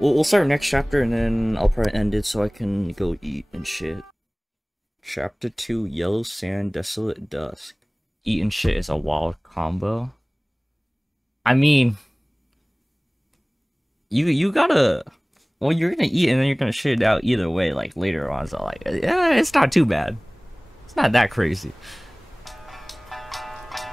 We'll, we'll start next chapter and then I'll probably end it so I can go eat and shit. Chapter 2 Yellow Sand Desolate Dusk. Eat and shit is a wild combo. I mean, you you gotta. Well, you're gonna eat and then you're gonna shit it out either way, like later on. So, like, yeah, it's not too bad. It's not that crazy.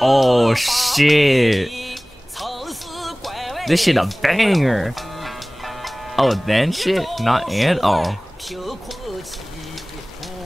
Oh shit! This shit a banger. Oh, then shit, not and oh.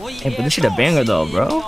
Hey, but this shit a banger though, bro.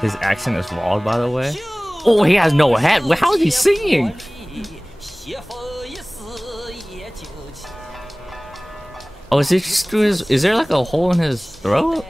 His accent is wild, by the way. Oh, he has no head. How is he singing? Oh, is he just his, Is there like a hole in his throat?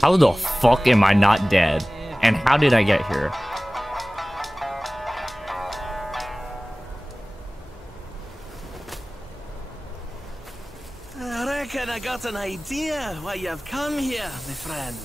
How the fuck am I not dead? And how did I get here? Reckon I got an idea why you've come here, my friend.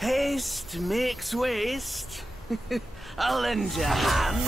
Haste makes waste. I'll lend you a hand.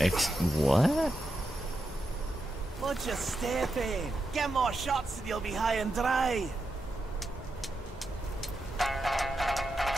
Ex what? What's your stepping? Get more shots and you'll be high and dry.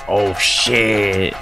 Oh shit.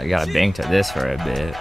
I gotta bang to this for a bit.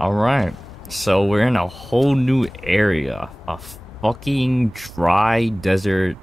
Alright, so we're in a whole new area. A fucking dry desert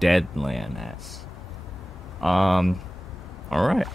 deadland ass. Um, alright.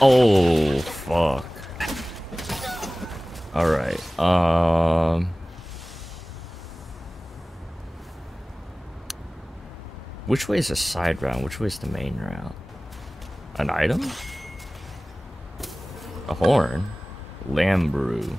Oh, fuck. Alright, um... Which way is the side route? Which way is the main route? An item? A horn? Lamb brew.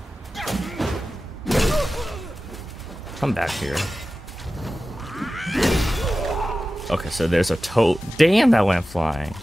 Come back here. Okay, so there's a toad. Damn, that went flying.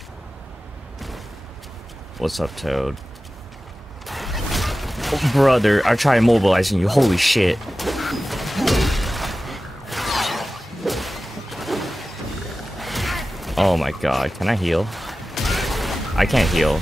What's up, Toad? Oh, brother, I tried immobilizing you. Holy shit. Oh my god, can I heal? I can't heal.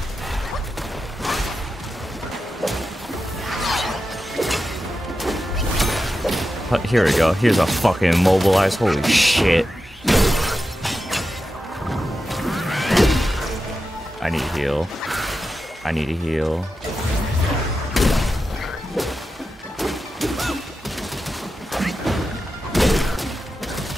Here we go. Here's a fucking immobilized. Holy shit. I need heal. I need a heal.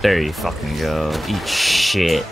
There you fucking go. Eat shit.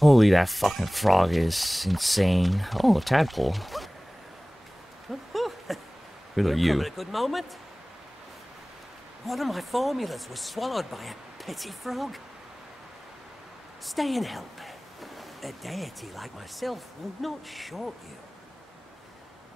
Holy, that fucking frog is insane. Oh, tadpole. Good are you? a good moment. One of my formulas was swallowed by a petty frog. Stay and help. A deity like myself will not short you.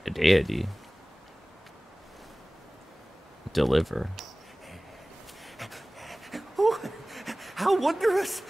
A deity? Deliver. Oh, how wondrous!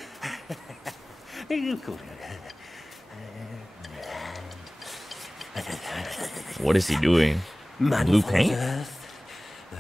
what is he doing? Man Blue paint? Earth.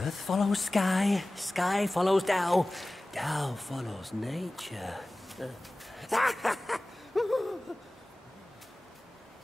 Earth follows sky. Sky follows Tao. Tao follows nature. Ah!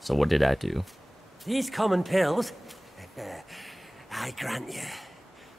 So what did I do? These common pills, I grant you.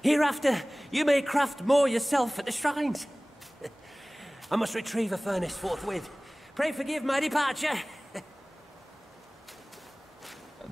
Hereafter, you may craft more yourself at the shrines. I must retrieve a furnace forthwith. Pray forgive my departure.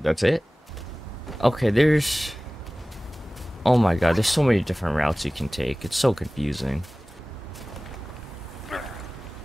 That's it? Okay, there's... Oh my god, there's so many different routes you can take. It's so confusing.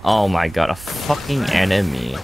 Oh my god, a fucking enemy.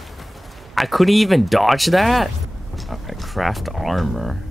I couldn't even dodge that? Okay, craft armor.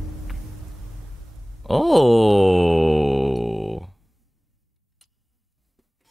Oh.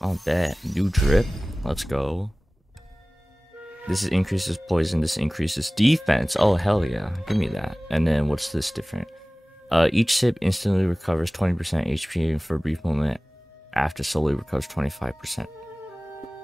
Oh, that. New drip. Let's go. This increases poison. This increases defense. Oh, hell yeah. Give me that. And then what's this different? Uh, each sip instantly recovers 20% HP for a brief moment after slowly recovers 25%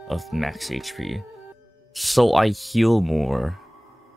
of max HP. So I heal more,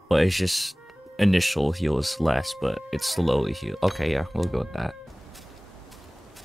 but it's just initial heal is less, but it's slowly heal. Okay, yeah, we'll go with that.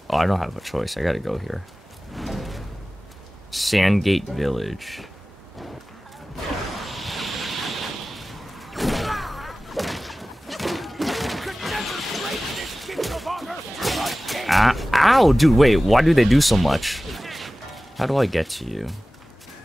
Oh, I don't have a choice. I gotta go here. Sandgate Village. Ah, ow, dude, wait, why do they do so much? How do I get to you?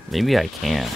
Maybe I can.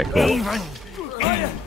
Okay, cool.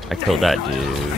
I killed that dude.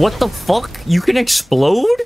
What the fuck? You can explode?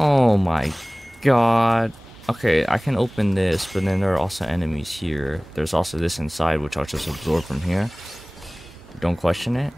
Oh my god. Okay, I can open this, but then there are also enemies here. There's also this inside, which I'll just absorb from here. Don't question it.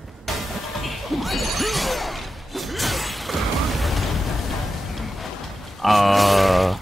Uh...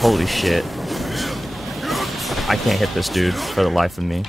Holy shit. I can't hit this dude for the life of me.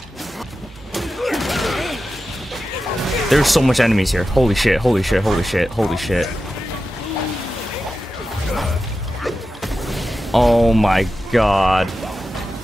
There's so much enemies here. Holy shit, holy shit, holy shit, holy shit. Oh my god.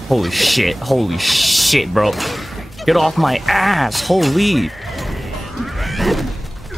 Holy shit. Holy shit, bro. Get off my ass. Holy.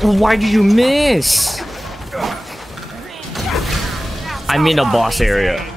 Why did you miss? I'm in a boss area.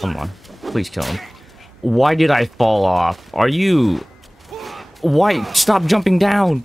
Come on. Please kill him. Why did I fall off? Are you... Why? Stop jumping down.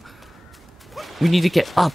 We need to get up.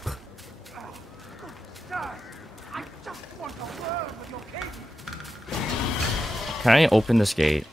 Can I open this gate?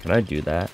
Can I do that?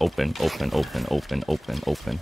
Open, open, open, open, open, open.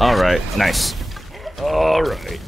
Alright, nice. Alright.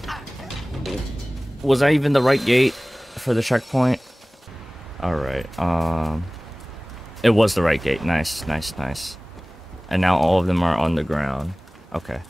Was that even the right gate for the checkpoint? Alright, um... It was the right gate. Nice, nice, nice. And now all of them are on the ground. Okay.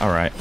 Alright.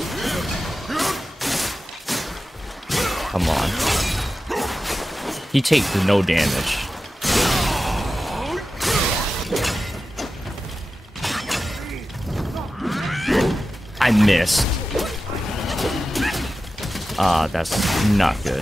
Come on. He takes no damage. Missed. Ah, uh, that's not good.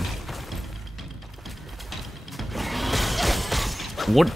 What?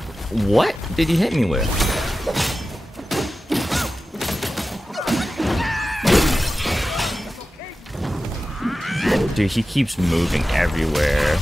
What did he hit me with? Dude, he keeps moving everywhere.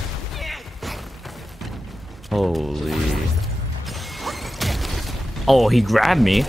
Holy. Oh, he grabbed me.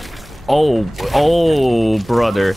Oh, oh, brother.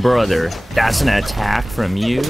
Brother, that's an attack from you?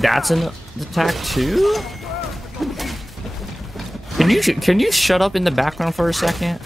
That's an attack too? Can you can you shut up in the background for a second?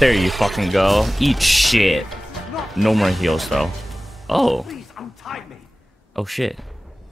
There you fucking go. Eat shit. No more heals though. Oh. Oh shit.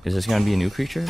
Is this gonna be a new creature?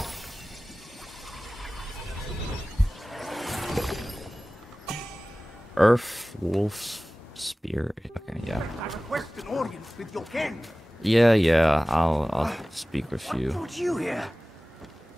Earth Wolf Spirit. Okay, yeah. I request an audience with your king. Yeah, yeah. I'll I'll speak with you. What you here?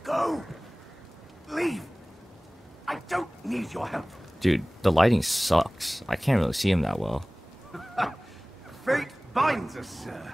Go. Leave. I don't need your help. Dude, the lighting sucks. I can't really see him that well. Fate binds us, sir.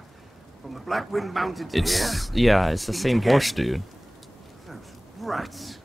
From the Black Wind Mountain to it's, here. Yeah, it's the same again. horse dude. Those rats.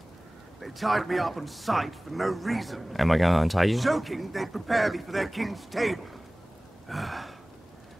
They tied me up on sight for no reason. Am I gonna untie you? Joking, they prepare me for their king's table. Ah,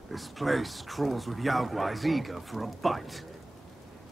this place crawls with Yao Guai's eager for a bite.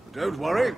But don't worry.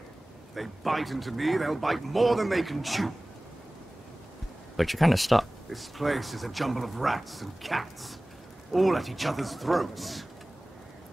They bite into me, they'll bite more than they can chew. But you're kind of stuck. This place is a jumble of rats and cats, all at each other's throats.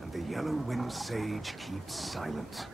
And the Yellow Wind Sage keeps silent.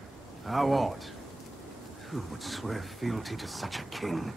How odd. Who would swear fealty to such a king?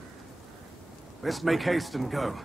Let's make haste and go.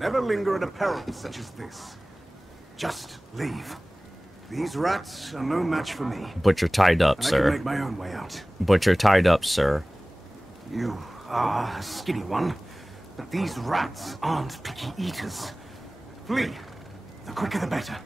Never linger at a peril such as this. Just leave. These rats are no match for me. But you're tied up, And I can sir. make my own way out. But you're tied up, sir. You are a skinny one, but these rats aren't picky eaters. Flee. The quicker the better.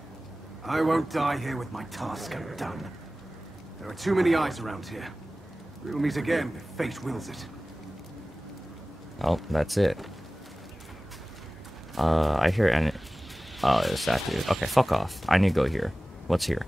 I won't die here with my task undone. There are too many eyes around here. We'll meet again if fate wills it. Oh, that's it. Uh, I hear any. Oh, it's that dude. Okay, fuck off. I need to go here. What's here?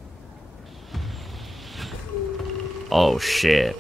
Oh shit.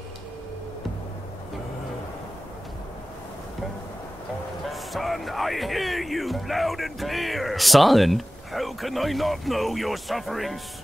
Son, I hear you loud and clear. Son? How can I not know your sufferings?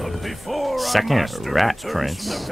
But before Second rat prince.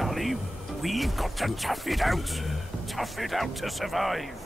We've got to tough it out. Tough it out to survive.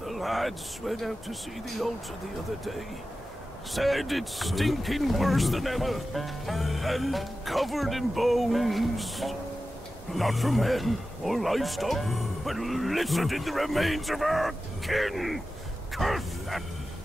The lads went out to see the altar the other day. Said it's stinking worse than ever. And covered in bones. Not from men or livestock, but littered in the remains of our kin. Curse that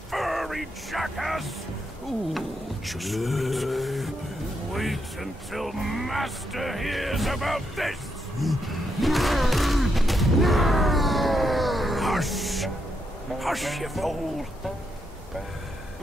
furry jackass! Ooh, just wait. Wait until Master hears about this! Hush! Hush, you fool!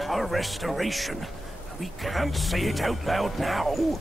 Our restoration. We can't say it out loud now. Oh,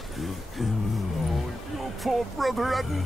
your poor brother hadn't.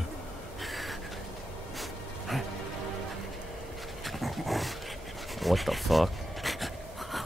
What the fuck?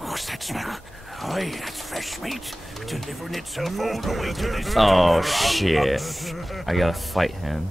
What's that smell? Aye, that's fresh meat. Delivering itself all the way to this. Oh shit. I gotta fight him.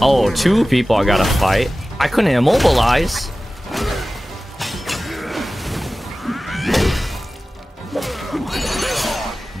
Oh, two people I gotta fight. I couldn't immobilize.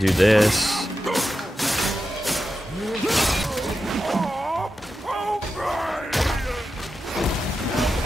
Do this.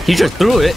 He just threw it.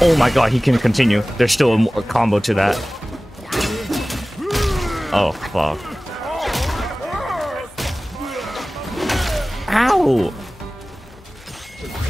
Oh my god, he can continue. There's still a, a combo to that. Oh, fuck. Ow!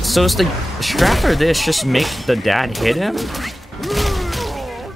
So is the strap for this just make the dad hit him?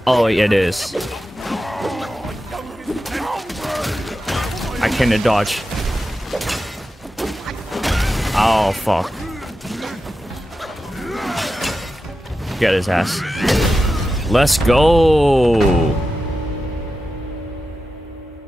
Oh, it is. I can't dodge. Oh, fuck. Get his ass. Let's go.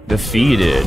Defeated.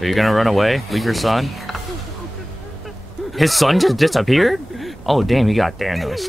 Are you gonna run away? Leave your son? His son just disappeared? Oh damn, he got Thanos.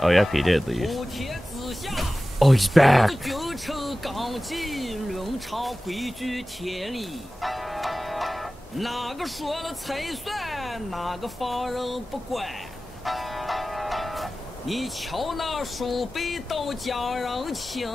Oh yep, he did leave. Oh, he's back! 哪个说了才算？哪个放任不管？你瞧那鼠辈到江人情，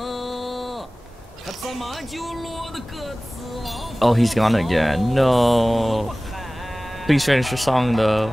他怎么就落得个子王 Oh, he's gone again. No. 不寒？ Please finish your song though.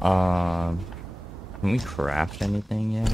Um, can we craft anything yet?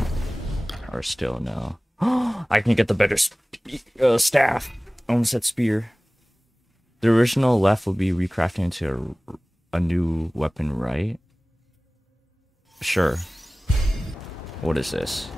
Or still no? I can get the better sp- uh, staff. I almost said spear. The original left will be recrafting into a, a new weapon, right? Sure. What is this?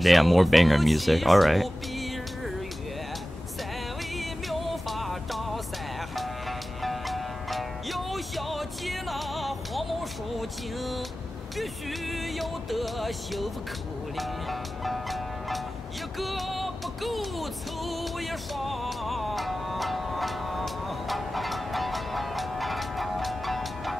Damn, more banger music. Alright.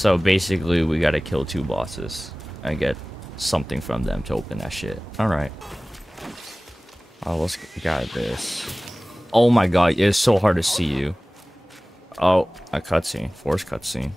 So basically we gotta kill two bosses and get something from them to open that shit. Alright. Oh, let's got this. Oh my god, it's so hard to see you. Oh, a cutscene. Force cutscene.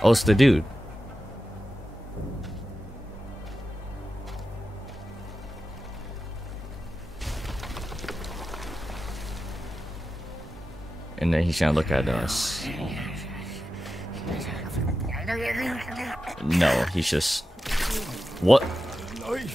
Oh, it's the dude. And then he's gonna look at us. No, he's just... What? Life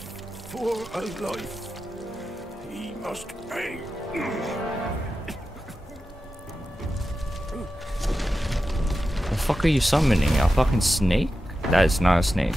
for a life. He must pay. The fuck are you summoning? A fucking snake? That is not a snake.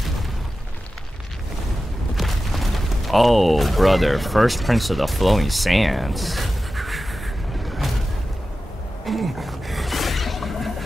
Oh, brother. First Prince of the Flowing Sands.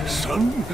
Son,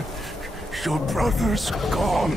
your brother's gone.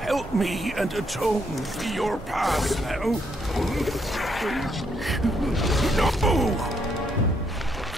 Help me and atone for your past now. No!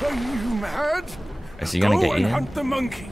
Are you mad? Is he gonna Go get and you? hunt the monkey.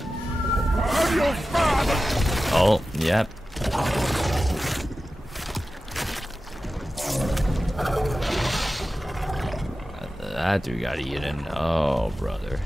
I'm your father. Oh, yep. That dude got eaten. Oh, brother.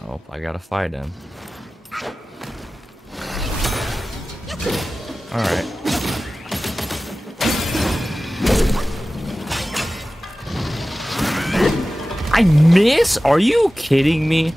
Oh, I gotta fight him. Alright. I miss? Are you kidding me?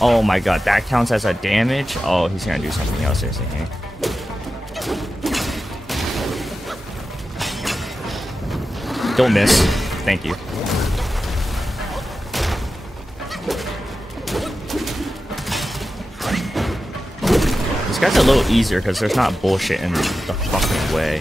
Oh my god, that counts as a damage? Oh, he's gonna do something else, isn't he? Don't miss. Thank you. This guy's a little easier because there's not bullshit in the fucking way.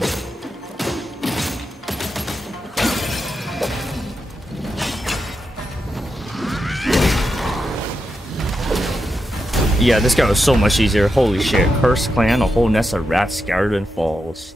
Yeah, this guy was so much easier. Holy shit. Cursed clan, a whole nest of rats scattered and falls.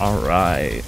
Alright.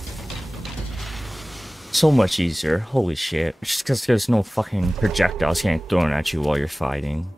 So much easier. Holy shit. Just because there's no fucking projectiles getting thrown at you while you're fighting.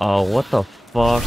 Oh, what the fuck?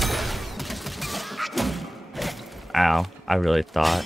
Ow. I really thought.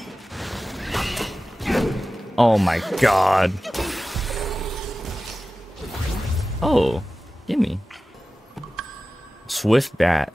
Oh my god. Oh, gimme. Swift bat.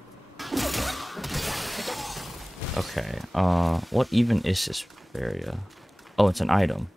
Okay, uh, what even is this area? Oh, it's an item.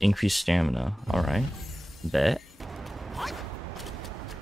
Increased stamina. Alright. Bet.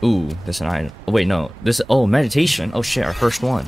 Ooh, there's an item. Oh, wait, no. This. Oh, meditation. Oh shit, our first one.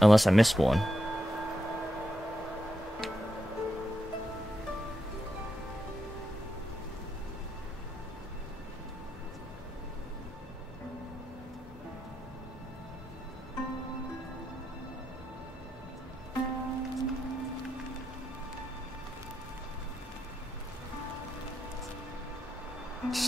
Unless I missed one.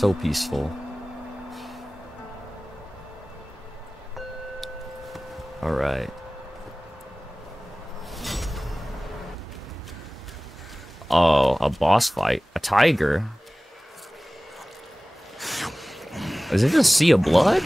So peaceful. Alright. Oh, a boss fight. A tiger. Is it a sea of blood?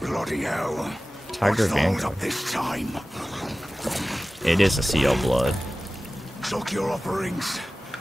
Bloody hell. Tiger Vanguard. up this time? It is a sea of blood. Suck your offerings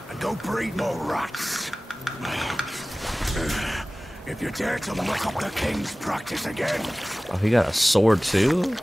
and go breed more rats. If you dare to muck up the king's practice again, Oh, he got a sword too?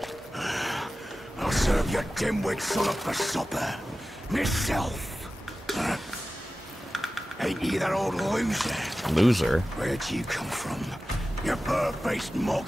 I'll serve your dimwit son up for supper. Myself. Ain't you that old loser? Loser. Where'd you come from? You bird-faced mug.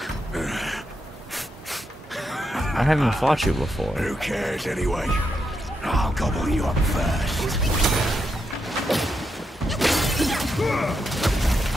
I haven't fought you before. Who cares anyway? I'll gobble you up first.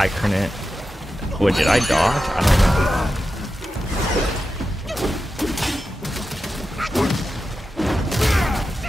I couldn't. Wait, did I dodge? I don't know.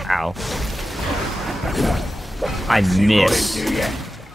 Ow. I miss. Do you?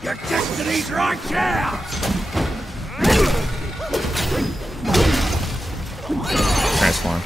Your destiny's right here! Transform.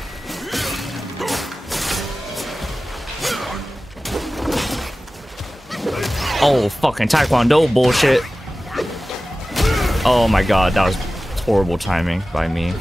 Oh, fucking Taekwondo bullshit. Oh my god, that was horrible timing by me.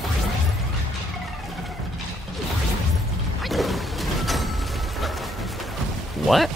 What?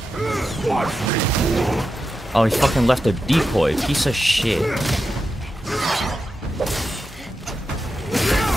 Oh, he fucking left a decoy. Piece of shit.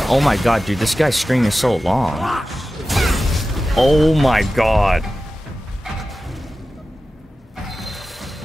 Oh my god, dude, this guy's string is so long. Oh my god.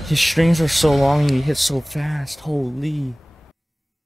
His strings are so long and he hits so fast. Holy.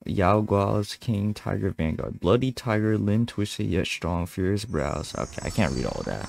Yao Guai's King, Tiger Vanguard. Bloody Tiger, limb twisted yet strong, furious brows. Okay, I can't read all that.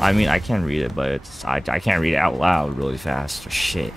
I mean, I can read it, but it's I, I can't read it out loud really fast. Shit.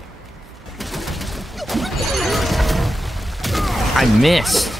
I missed.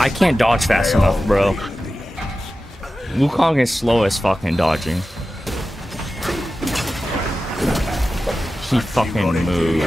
I can't dodge fast enough, bro. Wukong is slow as fucking dodging. He fucking moved.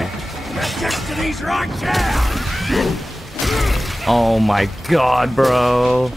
Oh my god, bro.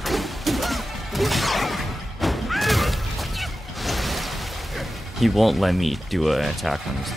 He won't let me do an attack on this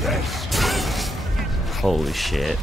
this! Holy shit.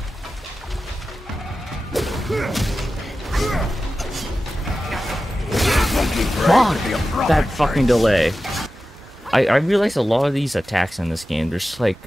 Fuck! That fucking delay. I, I realize a lot of these attacks in this game, there's just like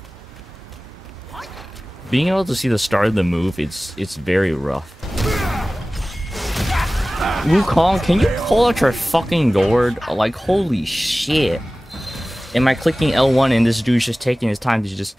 being able to see the start of the move, it's it's very rough. Wukong, can you pull out your fucking gourd? Like, holy shit. Am I clicking L1 and this dude's just taking his time to just...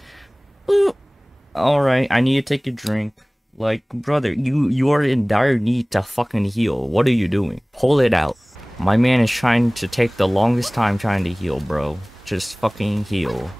Alright, I need to take a drink. Like, brother, you, you are in dire need to fucking heal. What are you doing? Pull it out. My man is trying to take the longest time trying to heal, bro. Just fucking heal.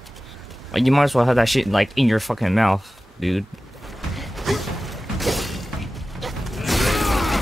Like, you might as well have that shit, like, in your fucking mouth, dude.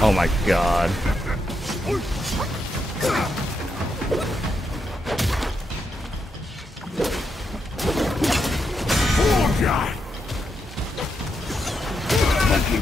Oh my god. Oh god.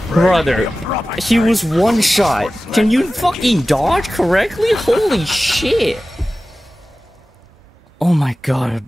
Brother, he was one shot. Can you fucking dodge correctly? Holy shit. Oh my god.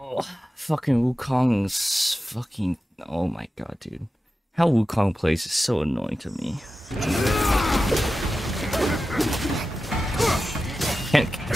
Oh, fucking Wukong's fucking. Oh my god, dude. How Wukong plays is so annoying to me.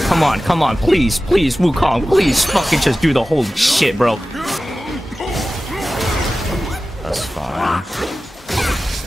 Come on, come on, please, please, Wukong, please, fucking just do the whole shit, bro.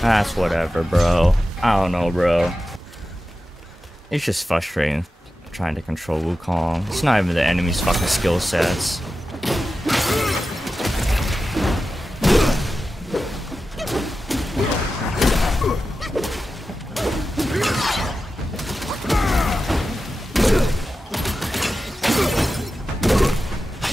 That's whatever, bro. I don't know, bro. It's just frustrating trying to control Wukong. It's not even the enemy's fucking skill sets.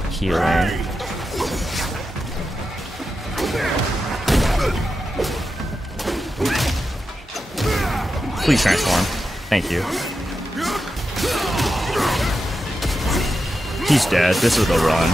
Healing. Please transform. Thank you. He's dead. This is the run.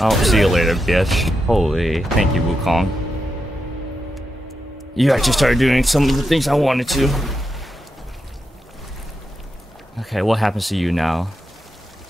Oh, see you later, bitch. Holy, thank you, Wukong. You actually started doing some of the things I wanted to. Okay, what happens to you now?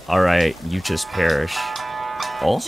Alright, you just perish. Oh?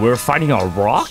We're fighting a rock?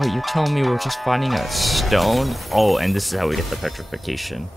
Wait, you're telling me we're just finding a stone? Oh, and this is how we get the petrification.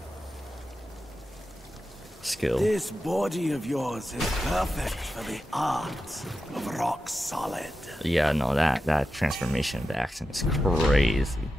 Skill. This body of yours is perfect for the art of rock solid. Yeah, no, that that transformation of the accent is crazy.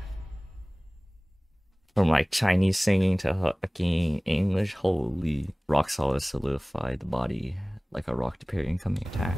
From like Chinese singing to fucking English, holy rock solid solidified the body like a rock to parry incoming attack.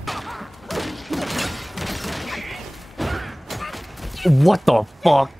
What the fuck?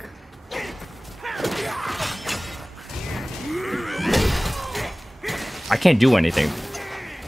I can't do anything.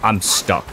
I'm stuck.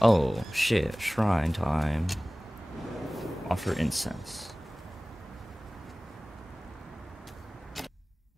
Oh, shit. Shrine time. Offer incense.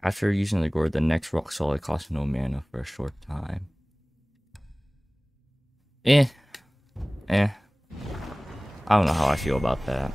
After using the gourd, the next rock solid costs no mana for a short time. Eh. Eh. I don't know how I feel about that.